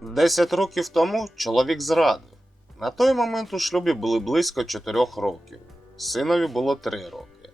Десять років тому чоловік зрадив. На той момент у шлюбі були близько 4 років. Синові було 3 роки.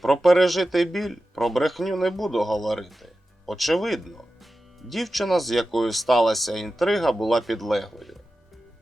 Про пережитий біль, про брехню не буду говорити. Очевидно, дівчина, з якою сталася інтрига, була підлеглою.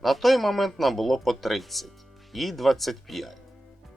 На той момент нам було по 30, їй 25.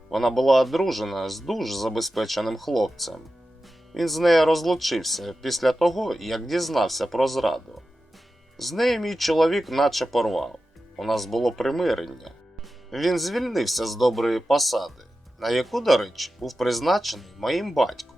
Вона була одружена з дуже забезпеченим хлопцем. Він з нею розлучився після того, як дізнався про зраду. З нею мій чоловік наче порвав. У нас було примирення. Він звільнився з доброї посади, на яку, до речі, був призначений моїм батьком,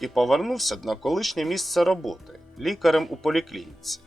і повернувся на колишнє місце роботи лікарем у поліклініці.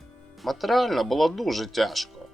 Матеріально було дуже тяжко.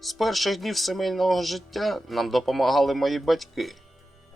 З перших днів сімейного життя нам допомагали мої батьки.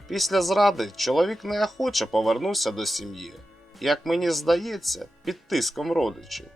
Після зради чоловік неохоче повернувся до сім'ї, як мені здається, під тиском родичів.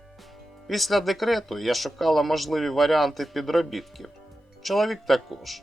Після декрету я шукала можливі варіанти підробітків. Чоловік також.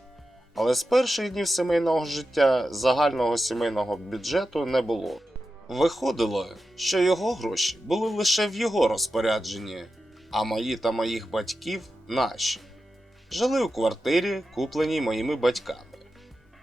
Але з перших днів сімейного життя загального сімейного бюджету не було. Виходило, що його гроші були лише в його розпорядженні, а мої та моїх батьків наші. Жили у квартирі, купленій моїми батьками.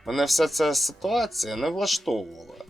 Мене вся ця ситуація не влаштовувала,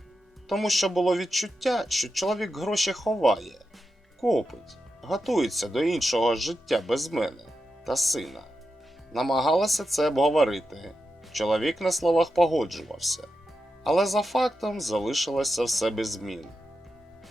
тому що було відчуття, що чоловік гроші ховає, копить, готується до іншого життя без мене та сина. Намагалася це обговорити. Чоловік на словах погоджувався, але за фактом залишилося все без змін.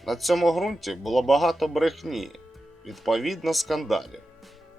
На цьому ґрунті було багато брехні, відповідно скандалів.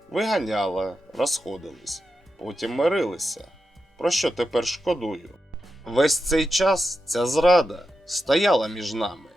Виганяла, розходились, потім мирилися. Про що тепер шкодую? Весь цей час ця зрада стояла між нами.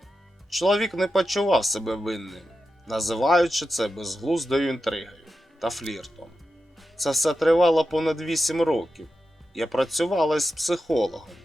Чоловік не почував себе винним, називаючи це безглуздою інтригою та фліртом. Це все тривало понад 8 років. Я працювала з психологом.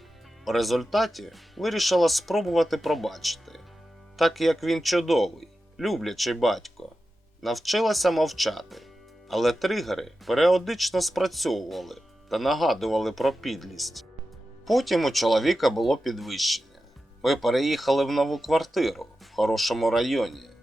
У результаті вирішила спробувати пробачити, так як він чудовий, люблячий батько. Навчилася мовчати, але тригери періодично спрацьовували та нагадували про підлість. Потім у чоловіка було підвищення. Ми переїхали в нову квартиру в хорошому районі.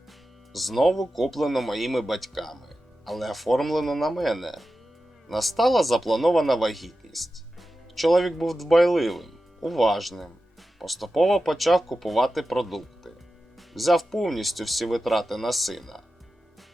Знову куплено моїми батьками, але оформлено на мене. Настала запланована вагітність. Чоловік був дбайливим, уважним, поступово почав купувати продукти, взяв повністю всі витрати на сина.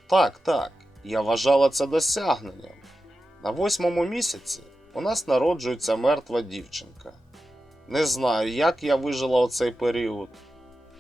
Так, так, я вважала це досягненням. На восьмому місяці у нас народжується мертва дівчинка. Не знаю, як я вижила у цей період.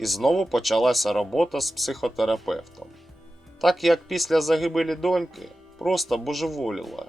І знову почалася робота з психотерапевтом. Так як після загибелі доньки просто божеволіла.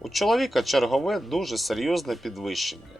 У чоловіка чергове дуже серйозне підвищення.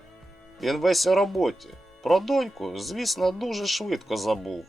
Він весь у роботі. Про доньку, звісно, дуже швидко забув.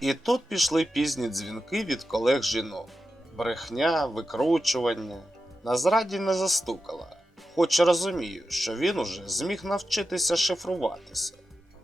І тут пішли пізні дзвінки від колег жінок. Брехня, викручування. На зраді не застукала, хоч розумію, що він уже зміг навчитися шифруватися.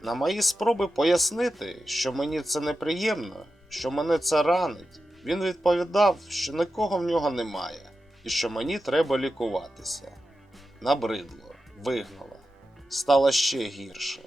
На мої спроби пояснити, що мені це неприємно, що мене це ранить, він відповідав, що нікого в нього немає і що мені треба лікуватися. Набридло, вигнала. Стало ще гірше.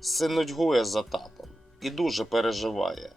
Син нудьгує за татом і дуже переживає.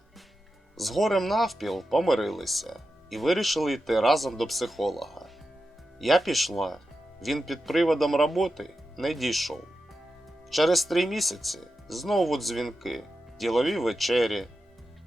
З горем навпіл помирилися і вирішили йти разом до психолога. Я пішла, він під приводом роботи не дійшов. Через три місяці знову дзвінки, ділові вечері.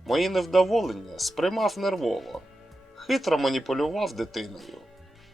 Мої невдоволення сприймав нервово, хитро маніпулював дитиною,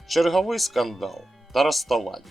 черговий скандал та розставання.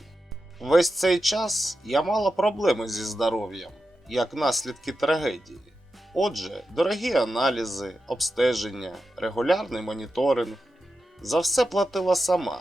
Весь цей час я мала проблеми зі здоров'ям, як наслідки трагедії. Отже, дорогі аналізи, обстеження, регулярний моніторинг. За все платила сама.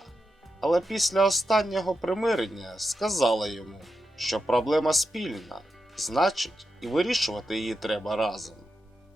Але після останнього примирення сказала йому, що проблема спільна, значить, і вирішувати її треба разом.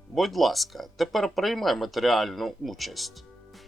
Будь ласка, тепер приймай матеріальну участь.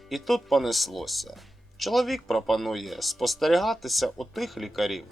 І тут понеслося. Чоловік пропонує спостерігатися у тих лікарів,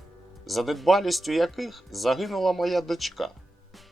за недбалістю яких загинула моя дочка,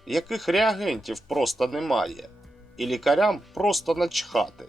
яких реагентів просто немає, і лікарям просто начхати.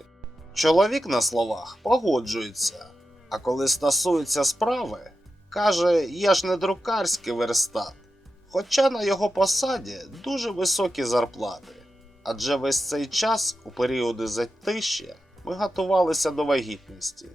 Чоловік на словах погоджується, а коли стосується справи, каже, я ж не друкарський верстат. Хоча на його посаді дуже високі зарплати. Адже весь цей час, у періоди затища, ми готувалися до вагітності.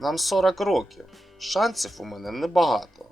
нам 40 років, шансів у мене небагато.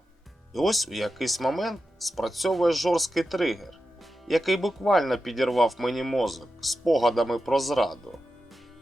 І ось у якийсь момент спрацьовує жорсткий тригер, який буквально підірвав мені мозок спогадами про зраду,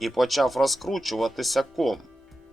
і почав розкручуватися ком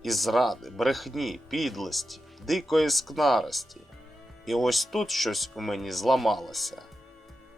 із зради, брехні, підлості, дикої скнарості. І ось тут щось у мені зламалося.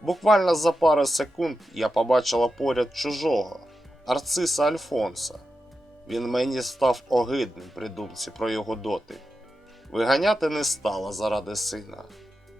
Буквально за пару секунд я побачила поряд чужого, Арциса Альфонса. Він мені став огидним при думці про його дотик. Виганяти не стала заради сина.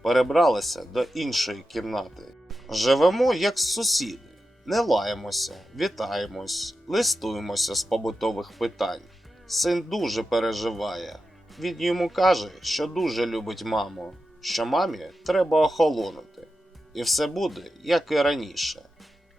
Перебралася до іншої кімнати. Живемо як сусіди, не лаємося, вітаємось, листуємося з побутових питань. Син дуже переживає. Він йому каже, що дуже любить маму, що мамі треба охолонути, і все буде, як і раніше.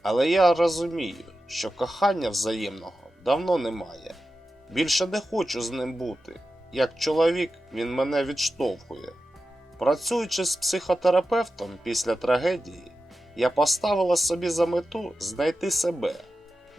Але я розумію, що кохання взаємного давно немає. Більше не хочу з ним бути. Як чоловік він мене відштовхує. Працюючи з психотерапевтом після трагедії, я поставила собі за мету знайти себе,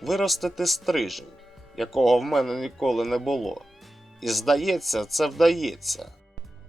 виростити стрижень, якого в мене ніколи не було. І здається, це вдається.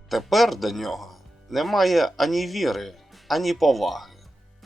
Тепер до нього немає ані віри, ані поваги.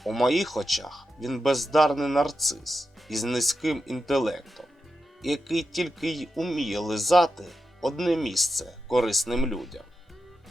У моїх очах він бездарний нарцис із низьким інтелектом, який тільки й уміє лизати одне місце корисним людям.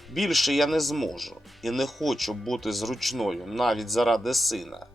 Більше я не зможу і не хочу бути зручною навіть заради сина.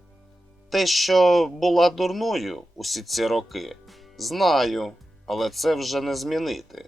Те, що була дурною усі ці роки, знаю, але це вже не змінити.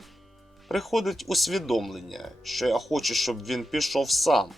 Приходить усвідомлення, що я хочу, щоб він пішов сам.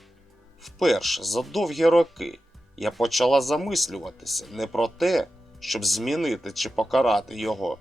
Вперше за довгі роки я почала замислюватися не про те, щоб змінити чи покарати його,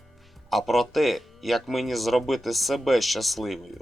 а про те, як мені зробити себе щасливою.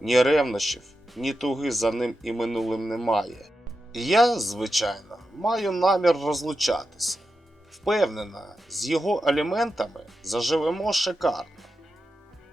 Ні ревнощів, ні туги за ним і минулим немає. Я, звичайно, маю намір розлучатися. Впевнена, з його аліментами заживемо шикарно.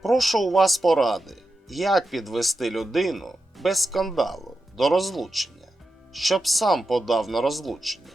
Прошу у вас поради, як підвести людину без скандалу до розлучення, щоб сам подав на розлучення,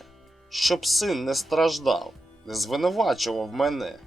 щоб син не страждав, не звинувачував мене,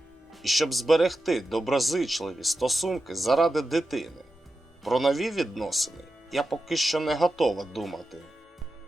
і щоб зберегти доброзичливі стосунки заради дитини. Про нові відносини я поки що не готова думати.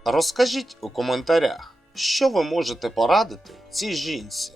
Розкажіть у коментарях, що ви можете порадити цій жінці.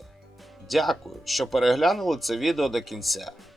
Дякую, що переглянули це відео до кінця.